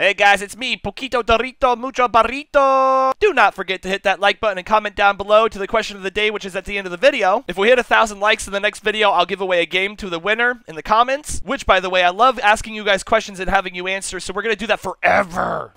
Hey guys, it's me, Poquito Dorito Mucho Barrito. Do not forget to hit that like button and comment down below to the question of the day, which is at the end of the video. If we hit a thousand likes in the next video, I'll give away a game to the winner in the comments. Which, by the way, I love asking you guys questions and having you answer, so we're gonna do that forever.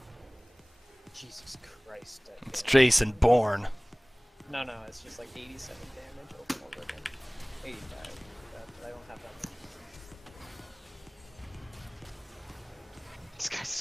Jesus Christ. It's Jason Bourne. No, no, it's just like 87 damage over and over again. 85.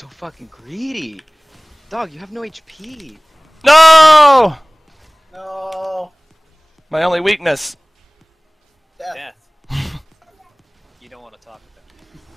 So fucking greedy. Dog, you have no HP. No! No. My only weakness. Death. Death. you don't want to talk about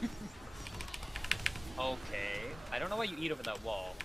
it. okay. I don't know why you eat over that wall.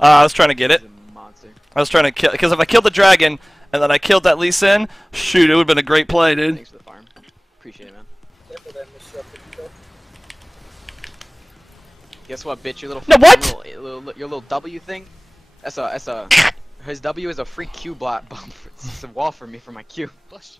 Uh, I was trying to get it. Monster. I was trying to kill because if I killed the dragon and then I killed that Lee Sin, shoot, it would have been a great play, dude. Thanks for the farm. Appreciate it, man. Careful there, Mr. Poquito. Guess what, bitch? Your little No, what? fucking Little, little, your little W thing. That's a that's a. His W is a free Q block bump. It's a wall for me for my Q. Bush.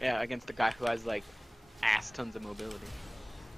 Yeah, against the guy who has like ass tons of mobility.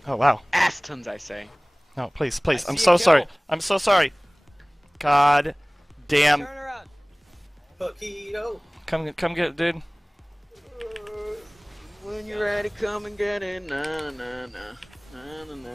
Oh wow. Ass tons, I say. No, please, please. I I'm so sorry. I'm so sorry. God damn. Turn around. Poquito. Oh. Come come get it, dude. When you're ready, come and get it. Na na na na. na na na.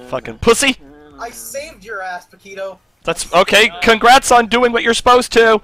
Fucking pussy. na, na, I saved your ass, Poquito. That's okay. Congrats on doing what you're supposed to. Don't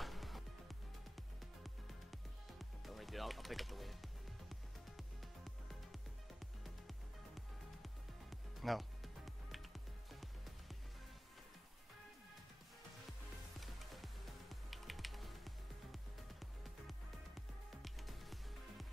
worry, dude, I'll, I'll pick up the weight. No.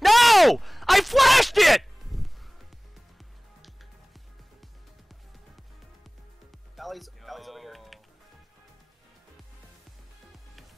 No! I flashed it! Callie's, Callie's over here.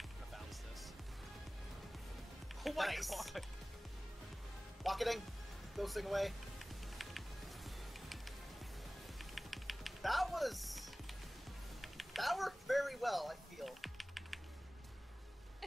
I'm gonna bounce this. Oh my Nice. god. Rocketing. Ghosting away. That was... That worked very well, I feel.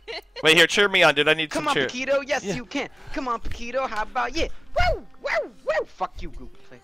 Wait here, cheer me on, dude. I need Come some on, cheer. Poquito. Yes, Yeah. you can. Come on, Poquito. How about you? Woo, woo, woo. Fuck you, Goop. Play.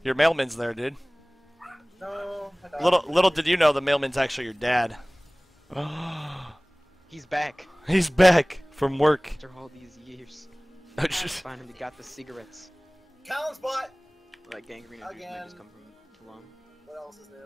Or smells good. Your mailman's there, dude. No, Little little did you know the mailman's actually your dad. Oh He's back He's back from work. after all these years. I just- Finally got the cigarettes. Callan's bot. Like gangrene and juice might just Again. come from Toulon. What else is new?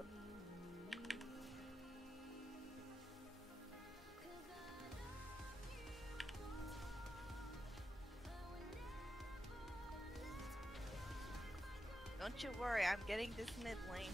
Don't you worry, I'm getting this mid lane.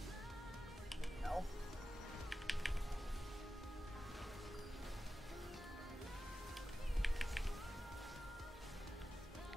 No.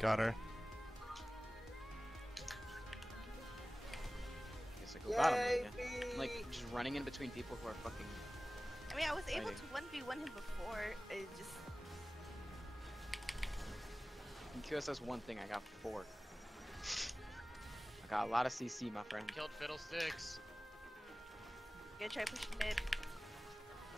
Got her. Guess I go bottom then, Yay, yeah. I'm, like just running in between people who are fucking. I mean, I was able Fighting. to 1v1 him before. It just. In QSS one thing, I got four. I got a lot of CC, my friend. Killed Fiddlesticks. Gonna try pushing mid.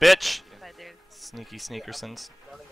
Bitch! By. Sneaky sneakersons. Running.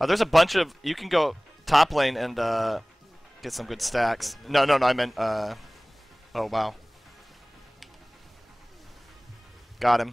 Oh, there's a bunch of. You can go top lane and uh, get some good stacks. No, no, no. I meant. Uh, oh wow. Got him.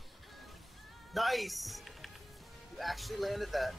Nice! You actually landed that.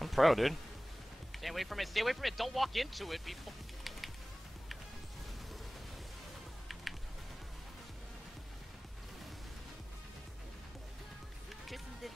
I'm pro, dude. Stay away from it. Stay away from it. Don't walk into it, people.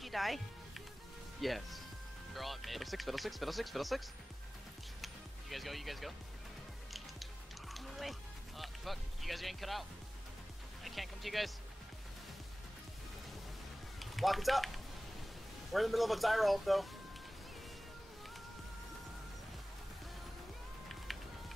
Tristan, you die? Yes. They're all at mid. Fiddlesticks, fiddlesticks, fiddlesticks, fiddlesticks. You guys go. You guys go. No way. Uh, fuck. You guys are getting cut out. I can't come to you guys. Lock it up. We're in the middle of a gyro ult, though.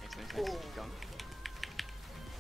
Nice, nice, nice. Ooh. Keep going.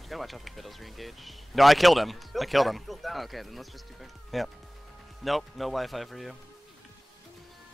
You gotta watch out for fiddles re-engage. No, I killed him. I killed him. Oh, okay, then let's just do quick. Nope, no Wi-Fi for you.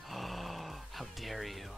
How dare you?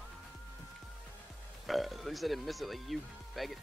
At least I didn't miss it like you, faggot.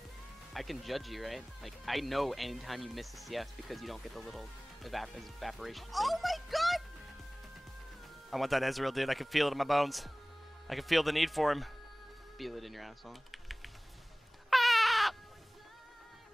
I can judge you, right? Like, I know anytime you miss a CS because you don't get the little evap evaporation thing. Oh my god! I want that Ezreal, dude. I can feel it in my bones. I can feel the need for him. Feel it in your asshole. Ah!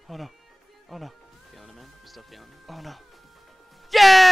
Oh no. Oh no. Feeling it, man. I'm still feeling it. Oh no. Yeah!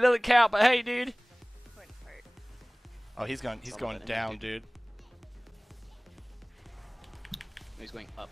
It doesn't count, but hey, dude. Oh, he's going. He's Some going down, dude. dude. He's going up.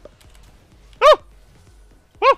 Woo! Woo!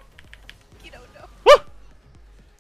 You don't know. Woo!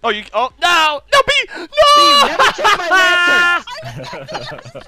Oh, you. Oh no! No, B! No! You never take my lanterns!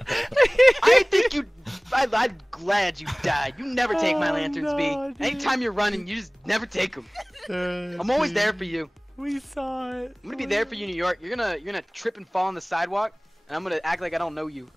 I think you. I, I'm glad you died. You never take my Oh, lanterns, no, B. dude. Anytime you're running, you just never take them. Uh, I'm always there for you. We saw it. I'm gonna be there for you, New York. You're gonna you're gonna trip and fall on the sidewalk, and I'm gonna act like I don't know you.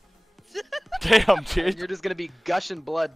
Damn, And dude. you're just gonna be gushing blood.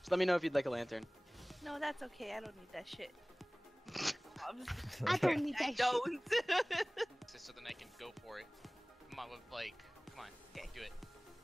Just let me know if you'd like a lantern. No, that's okay. I don't need that shit. I'm just- I don't need that shit. don't. Just so then I can go for it. Come on, with like, come on, Okay. do it.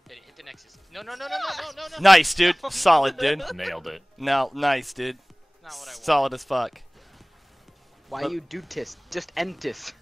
Hit, it. hit the Nexus. No, no, no, no, no, no, no, no. Nice, dude. Solid, dude. Nailed it. No, nice, dude. Not what I. Solid as fuck. Why But- you do tis? Just end tis.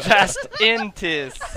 Just in this.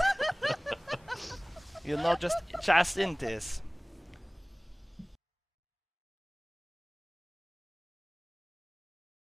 You know, just just in this.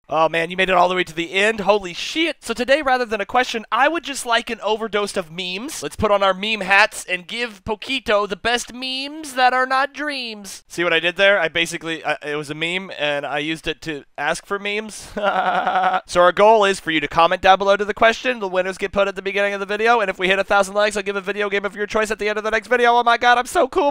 Oh man, you made it all the way to the end. Holy shit. So today, rather than a question, I would just like an overdose of memes. Let's put on our meme hats and give Poquito the best memes that are not dreams. See what I did there? I basically, I, it was a meme and I used it to ask for memes. so our goal is for you to comment down below to the question. The winners get put at the beginning of the video. And if we hit a thousand likes, I'll give a video game of your choice at the end of the next video. Oh my god, I'm so cool.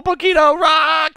Poquito rocks!